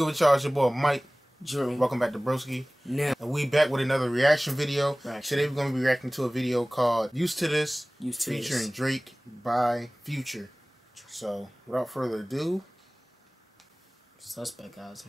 good with y'all? It's your boy Mike. Drew. Welcome back to Broski. Now, And we back with another reaction video. Reaction. Today we're going to be reacting to a video called Used to This, used to featuring this. Drake by Future. So, without further ado, suspect guys.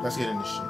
let's get in this shit.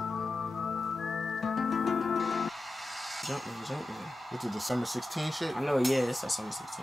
Jump man, jump man. With the December 16 shit. I know, yeah, it's that summer 16.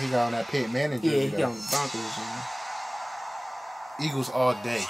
He got on that pit manager. Yeah, he got on the Broncos. Eagles all day.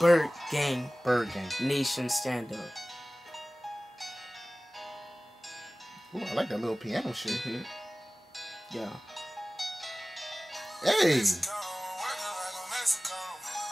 Bird gang, Bird game. nation stand up. Ooh, I like that little piano shit. Mhm. Yeah. Hey!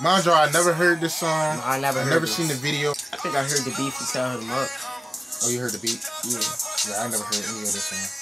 Mind you, I never heard this song. No, I never heard never this. seen the video. I think I heard the beat and tell him up. Oh, you heard the beat? Yeah. Yeah, I never heard any of this song.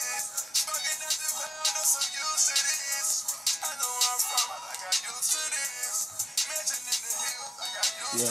Yeah.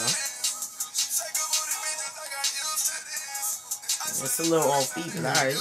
It's a little off beat, but alright.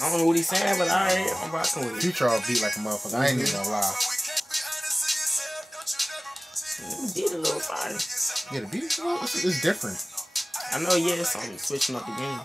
I don't know what he's saying, but alright, I'm rocking with it. Future all beat like a motherfucker. I ain't even gonna lie. He did a little fire. Yeah, the beat is it's, it's different. I know, yeah, so I'm switching up the game.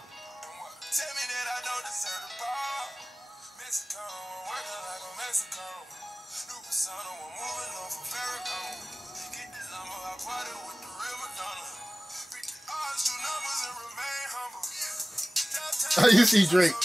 you see Drake.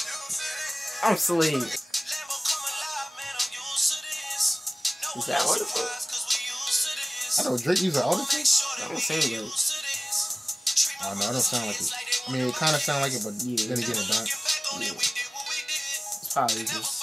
I'm sleep. Is that wonderful? I know Drake use an auto tune. I don't sing good. Oh no, I don't sound like it. I mean, it kind of sound like it, but Yeah. then again, it don't. Yeah. It's probably just.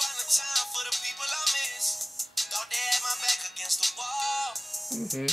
Mm-hmm.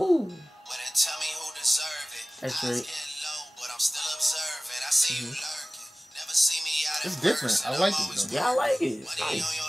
Ooh. That's Drake. Mm-hmm. It's different. I like it though. Yeah, I like it. It's nice.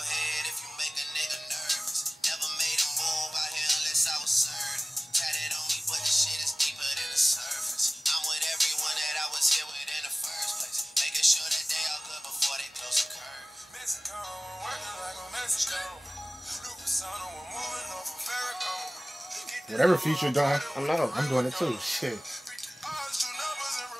Whatever Future doing, I know. I'm doing it too. Shit.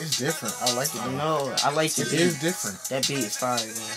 It's different. I like it. I know. I like the It beat. is different. That beat is fire, man.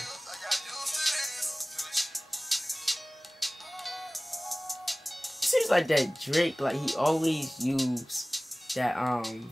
Seems like that Drake, like he always use that um,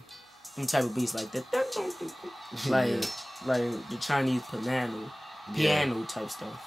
them type of beats like that, like Yeah. like the Chinese piano, Yeah. piano type stuff.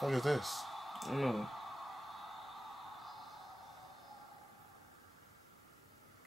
Fuck is this? I don't know.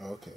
Oh, okay.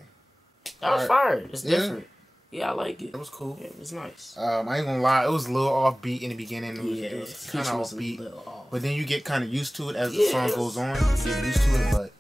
That was Alright. fire. It's Yeah. different. Yeah, I like it. It was cool. Yeah, it was nice. Um, I ain't gonna lie, it was a little offbeat in the beginning. It was, yeah, it was kind of offbeat, off. but then you get kind of used to it as the song goes on. You get used to it, but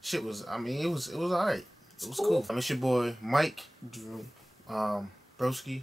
shit was. I mean, it was it was alright. It was cool. cool. I mean, it's your boy Mike, Drew. um, Broski.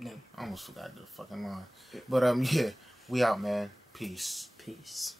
No. I almost forgot the fucking line, but um, yeah, we out, man. Peace. Peace.